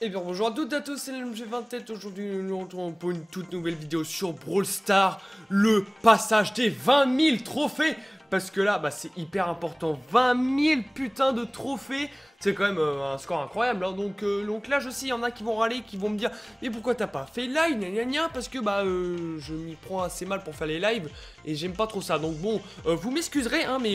Et bien bonjour à toutes et à tous, c'est l'MG20 tête. Aujourd'hui nous nous retrouvons pour une toute nouvelle vidéo sur Brawl Stars, le passage des 20 000 trophées. Parce que là, bah, c'est hyper important, 20 000 putains de trophées, c'est quand même euh, un score incroyable. hein. Donc, euh, donc là je sais, il y en a qui vont râler, qui vont me dire Mais pourquoi t'as pas fait live, gna gna gna? Parce que bah euh, je m'y prends assez mal pour faire les lives et j'aime pas trop ça. Donc bon, vous m'excuserez, hein, mais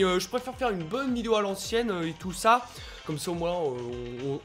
je préfère faire une bonne vidéo à l'ancienne et tout ça. Comme ça au moins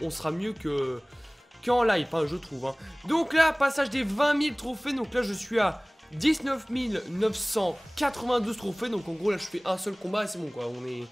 on sera mieux que qu'en live, hein, je trouve. hein. Donc là, passage des 20 000 trophées. Donc là, je suis à 19 992 trophées. Donc en gros, là, je fais un seul combat et c'est bon, quoi. On est,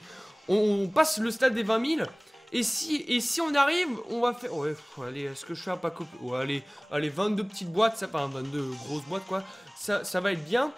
on, passe le stade des 20 000. Et si, et si on arrive, on va faire. Ouais, allez, est-ce que je fais un pack Ouais, allez, allez, 22 petites boîtes, ça, enfin 22 grosses boîtes, quoi. Ça, ça va être bien.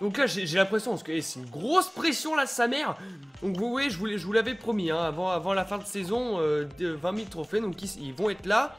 Donc là, j'ai l'impression, parce que eh, c'est une grosse pression là, sa mère. Donc vous voyez, je vous, l'avais promis, hein, avant, avant la fin de saison, euh, de 20 000 trophées, donc ils vont être là.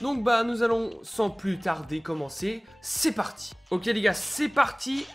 Donc bah nous allons sans plus tarder commencer, c'est parti Ok les gars, c'est parti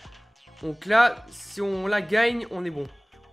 Donc là, si on la gagne, on est bon.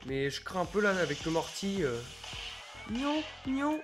Mais je crains un peu là avec le morty. Euh... Non, non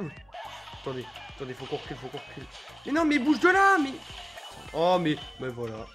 Attendez, attendez, faut qu'on recule, faut qu'on. Mais non, mais bouge de là, mais... Oh mais, mais voilà.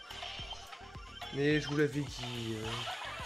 Mais je vous l'avais dit... euh.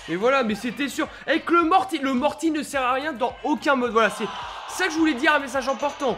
Mais voilà, mais c'était sûr. Avec le morty, le morty ne sert à rien dans aucun mode. Voilà, c'est ça que je voulais dire, un message important.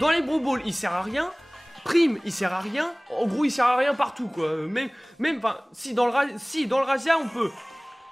Dans les Bro il sert à rien. Prime, il sert à rien. En gros, il sert à rien partout, quoi. Même, même, enfin, si dans le si dans le Razia, on peut.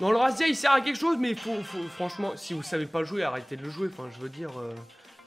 Dans le Razia, il sert à quelque chose, mais faut, faut- franchement, si vous savez pas jouer, arrêtez de le jouer. Enfin, je veux dire. euh,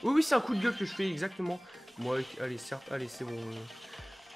Oui, oui, c'est un coup de gueule que je fais exactement. Moi, allez, certes, allez, c'est bon.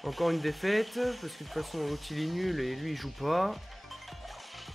Encore une défaite, parce que de toute façon, l'autre est nul et lui il joue pas.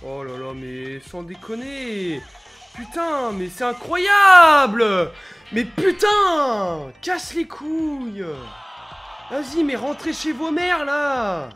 Oh là là, mais sans déconner Putain, mais c'est incroyable Mais putain Casse les couilles Vas-y, mais rentrez chez vos mères, là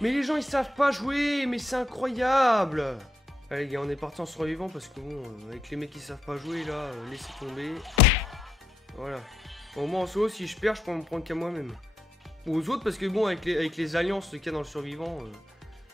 Mais les gens, ils savent pas jouer, mais c'est incroyable Allez, les gars, on est parti en survivant, parce que bon, euh, avec les mecs qui savent pas jouer, là, euh, laissez tomber. Voilà. Au moins, en solo, si je perds, je peux me prendre qu'à moi-même. Ou aux autres, parce que bon, avec les, alliances qu'il y a dans le survivant, euh,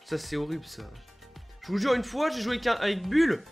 ça, c'est horrible, ça. Je vous jure, une fois, j'ai joué avec, un- avec Bull.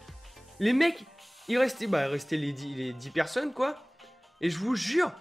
Les mecs, il restait, bah, il restait les 10, les 10 personnes, quoi. Et je vous jure,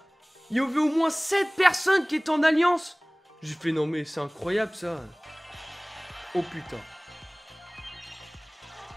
il y avait au moins 7 personnes qui étaient en alliance. J'ai fait, non, mais c'est incroyable, ça. Oh putain.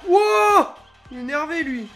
Wow Il est énervé, lui.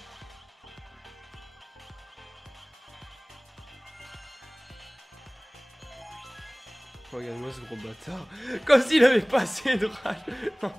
Regarde-moi ce gros bâtard. Comme s'il avait pas assez de rage.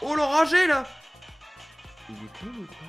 Oh l'enragé là Il est con ou quoi?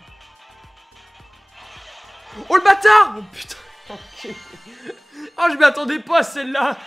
Oh le bâtard Oh putain Oh je m'y attendais pas celle-là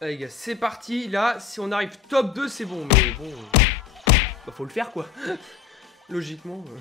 Allez les gars, c'est parti. Là, si on arrive top 2, c'est bon. Mais bon... euh, Bah faut le faire quoi. Logiquement. euh.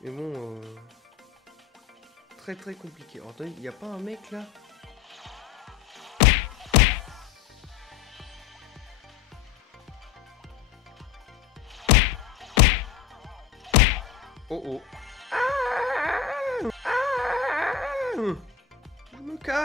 Mais bon... euh, Très très compliqué. Alors, attendez, il y a pas un mec là? Oh oh.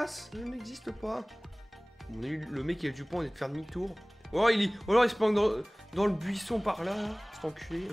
Casse, je n'existe pas. On a eu le mec qui a du point de faire demi-tour. Oh, il est... oh alors il se planque dans... dans le buisson par là, cet enculé.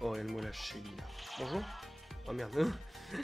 Oh, regarde-moi la chérie là. Bonjour. Oh merde.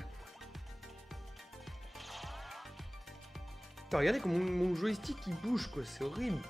Putain, regardez comment mon, mon joystick il bouge quoi, c'est horrible.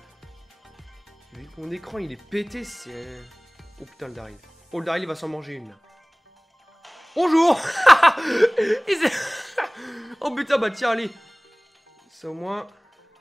Vu que mon écran il est pété, c'est. Oh putain, le Daryl. Oh, le Daryl il va s'en manger une là. Bonjour Oh putain, bah tiens, allez Ça au moins,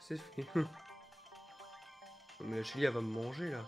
c'est fait. Mais la Shelly, elle va me manger, là.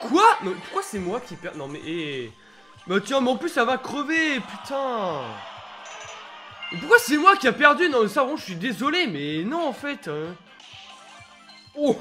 Quoi? Pourquoi c'est moi qui perds Non mais, Bah tiens, mais en plus, ça va crever, putain pourquoi c'est moi qui a perdu? Non, ça, bon, je suis désolé, mais non, en fait. hein. Oh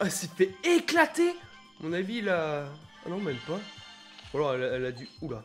Elle s'est fait éclater Mon avis, là... Ah non, même pas. Ou alors elle, a- dû. Oula.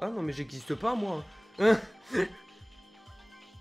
Ah non, mais j'existe pas moi. Hein?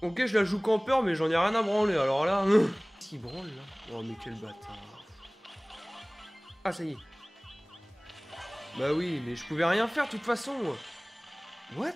Ok, je la joue campeur, mais j'en ai rien à branler. Alors là. hein. Qui branle là Oh, mais quel bâtard. Ah, ça y est. Bah oui, mais je pouvais rien faire de toute façon. What?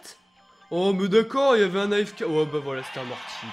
Oh, mais d'accord, il y avait un AFK. Oh, bah voilà, c'était un morty.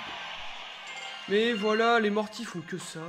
Mais voilà, les mortis font que ça.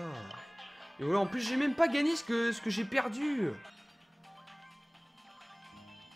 Et voilà, en plus, j'ai même pas gagné ce que, ce que j'ai perdu.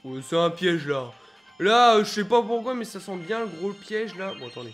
Ouais, c'est un piège là. Là, euh, je sais pas pourquoi, mais ça sent bien le gros piège, là. Bon, attendez.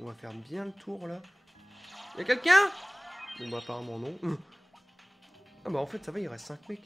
On va faire bien le tour, là. Y'a quelqu'un? Bon, bah, apparemment, non. Ah, bah, en fait, ça va, il reste 5 mecs.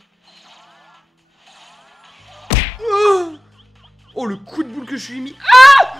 Oh, le coup de boule que je suis mis. Ah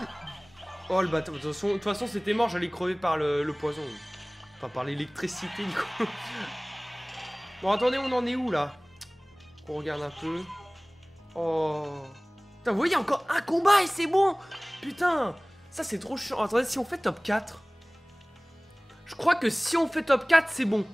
Oh, le bâtard. De toute façon, c'était mort, j'allais crever par le, poison. Enfin, par l'électricité, du. Bon, attendez, on en est où, là? On regarde un peu. Oh... Putain, vous voyez, encore un combat et c'est bon Putain Ça, c'est trop chiant. Attendez, si on fait top 4... Je crois que si on fait top 4, c'est bon.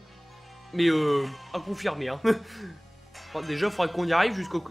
Mais, euh... À confirmer, hein. déjà, il faudrait qu'on y arrive jusqu'au...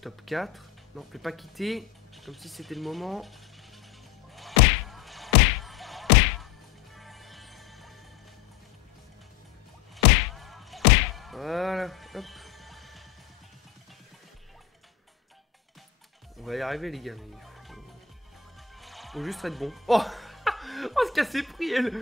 Top 4. Non, on peut pas quitter. Comme si c'était le moment. Voilà. On va y arriver les gars, mais faut... faut juste être bon. Oh Oh ce qu'elle s'est pris elle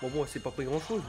Bon bon, elle s'est pas pris grand chose.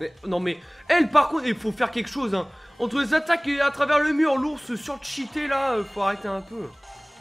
Mais... non mais, elle par contre, il faut faire quelque chose hein. Entre les attaques et à travers le mur, l'ours sur cheaté là, euh, faut arrêter un peu.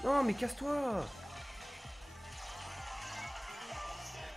Non mais casse-toi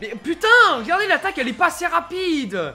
Mais putain, regardez l'attaque, elle est pas assez rapide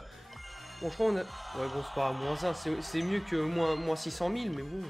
Bon, je crois on a... Ouais, bon, c'est pas moins 1, c'est mieux que moins, moins 600 000, mais bon...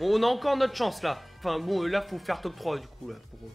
On a encore notre chance, là. Enfin, bon, là, faut faire top 3, du coup, là. Pour,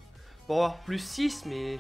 pour avoir plus 6, mais...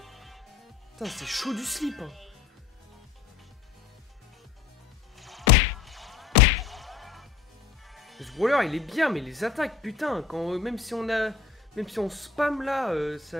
Putain, c'est chaud du slip, hein. Ce brawler, il est bien, mais les attaques, putain, quand, même si on a... Même si on spam, là, euh, ça...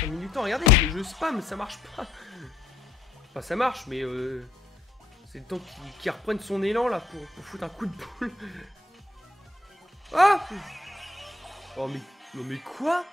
Ça met du temps. Regardez, je spam, ça marche pas. Enfin, ça marche, mais... Euh... C'est le temps qu'il reprenne son élan là pour, foutre un coup de boule. Ah Oh mais, non mais quoi?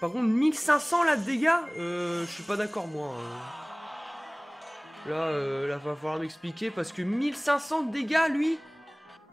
Par contre 1500 là de dégâts euh, Je suis pas d'accord moi. Hein. Là, euh, là va falloir m'expliquer parce que 1500 de dégâts lui?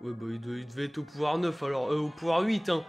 Ouais bah il, devait être au pouvoir 9 alors, euh, au pouvoir 8 hein.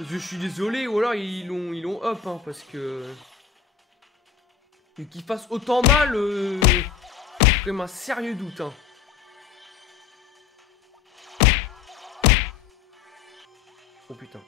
Je suis désolé, ou alors ils l'ont ils l'ont up hein, parce que... Et qu'il fasse autant mal... Euh même un sérieux doute. Hein. Oh putain.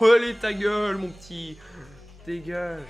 Oh Allez ta gueule mon petit Dégage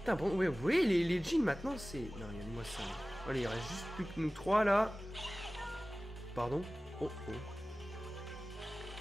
Putain bon ouais, voyez les, les jeans maintenant c'est... Non regardez-moi ça. Allez il reste juste plus que nous trois là. Pardon Oh oh.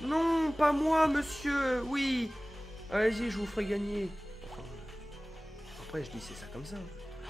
Non pas moi monsieur Oui Allez-y je vous ferai gagner. après je dis c'est ça comme ça.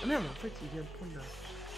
Ah merde, en fait, il vient de prendre là.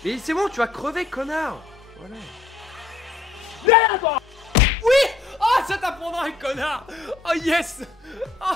Mais c'est bon, tu vas crever, connard Voilà. Ça t'apprendra, connard Oh, yes oh,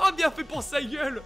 oh, bien fait pour sa gueule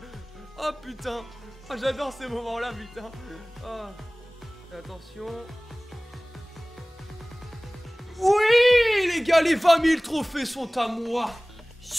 Oh, putain Oh, j'adore ces moments-là, putain oh. Attention. Oui, les gars, les 20 000 trophées sont à moi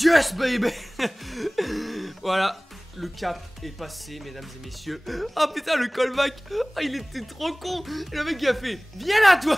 Yes, baby Voilà, le cap est passé, mesdames et messieurs. Ah putain, le callback Ah, il était trop con Le mec, il a fait « Viens là, toi !»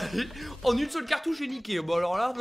En une seule cartouche, j'ai niqué. Bon, alors là...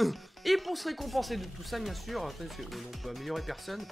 Et pour se récompenser de tout ça, bien sûr, parce que on peut améliorer personne,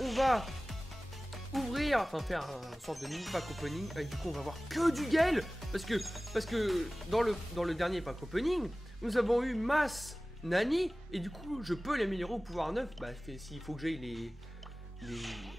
on va ouvrir, enfin faire un sorte de mini pack opening. Du coup, on va voir que du Gale Parce que, parce que dans, le, dans le dernier pack opening, nous avons eu Mass, Nani, et du coup, je peux l'améliorer au pouvoir 9. Bah, s'il faut que j'aille les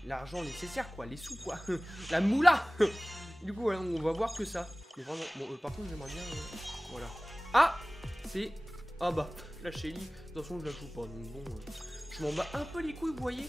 l'argent nécessaire, quoi, les sous, quoi. La moula Du coup, on va voir que ça. Mais vraiment, bon, euh, par contre, j'aimerais bien... Euh, voilà. Ah C'est... Ah bah, la Shelly, de toute façon, je la joue pas, donc bon... Euh, je m'en bats un peu les couilles, vous voyez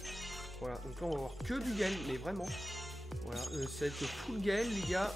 Voilà, donc là, on va voir que du Gaël, mais vraiment. Voilà, ça va full les gars.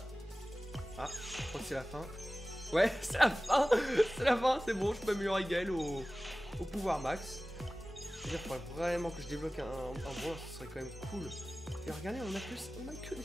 Ah, je crois que c'est la fin. Ouais, c'est la fin C'est la fin, c'est bon, je peux améliorer Gaël au, au pouvoir max. Il faudrait vraiment que je débloque un, un, ce serait quand même cool. Et regardez, on a que, on a que des...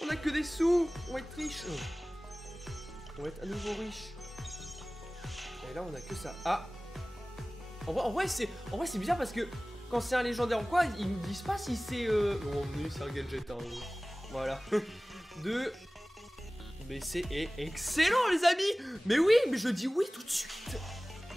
On a que des sous On va être riche On va être à nouveau riche. Et là, on a que ça. Ah En vrai, en vrai c'est bizarre parce que quand c'est un légendaire ou quoi, ils nous disent pas si c'est... Euh... Bon, c'est un gadget, hein. Voilà. Deux. Mais c'est excellent, les amis Mais oui, mais je dis oui tout de suite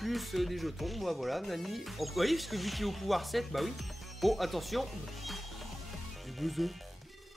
plus euh, des jetons. Bah voilà, Nani. Oh, oui, parce que vu qu'il est au pouvoir 7, bah oui. Oh, attention.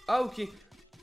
Ah, ok.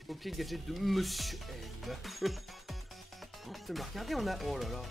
Ok, gadget de Monsieur M. oh, putain, mais regardez, on a. Oh là là.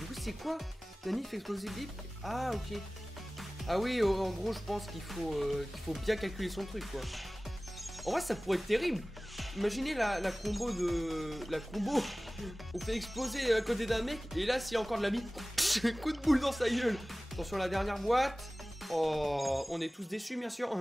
Du coup, c'est quoi Nani fait exploser Bip Ah, ok. Ah oui, en gros, je pense qu'il faut, euh, qu'il faut bien calculer son truc, quoi. En vrai, ça pourrait être terrible. Imaginez la, la combo de... La combo. On fait exploser à côté d'un mec, et là, s'il y a encore de la vie, coup de boule dans sa gueule. Attention, la dernière boîte. Oh, on est tous déçus, bien sûr.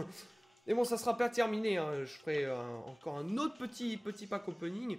Mais bon, ça sera pas terminé. Hein. Je ferai euh, encore un autre petit, petit pack opening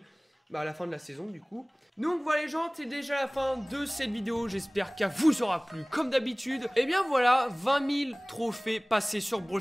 bah, à la fin de la saison du coup. Donc voilà les gens, c'est déjà la fin de cette vidéo, j'espère qu'elle vous aura plu comme d'habitude. Et eh bien voilà, 20 000 trophées passés sur Brawl.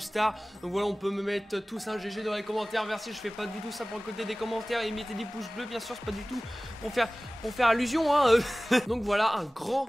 Donc voilà, on peut me mettre tous un GG dans les commentaires, merci, je fais pas du tout ça pour le côté des commentaires et mettez des pouces bleus bien sûr, c'est pas du tout pour faire, pour faire allusion. Hein. Donc voilà, un grand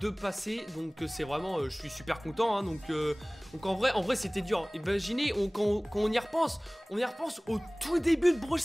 de passer. Donc euh, c'est vraiment euh, je suis super content hein, donc euh, donc en vrai en vrai c'était dur. Imaginez on, quand, on y repense on y repense au tout début de Brawl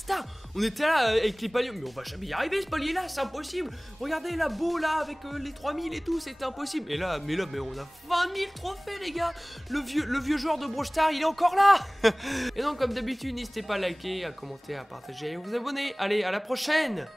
on était là avec les paliers. Mais on va jamais y arriver ce palier là c'est impossible. Regardez la beau là avec les 3000 et tout c'était impossible. Et là mais là mais on a 20 000 trophées les gars. Le vieux le vieux joueur de Brawl il est encore là. Et donc comme d'habitude n'hésitez pas à liker à commenter à partager et à vous abonner. Allez à la prochaine.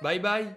Bye bye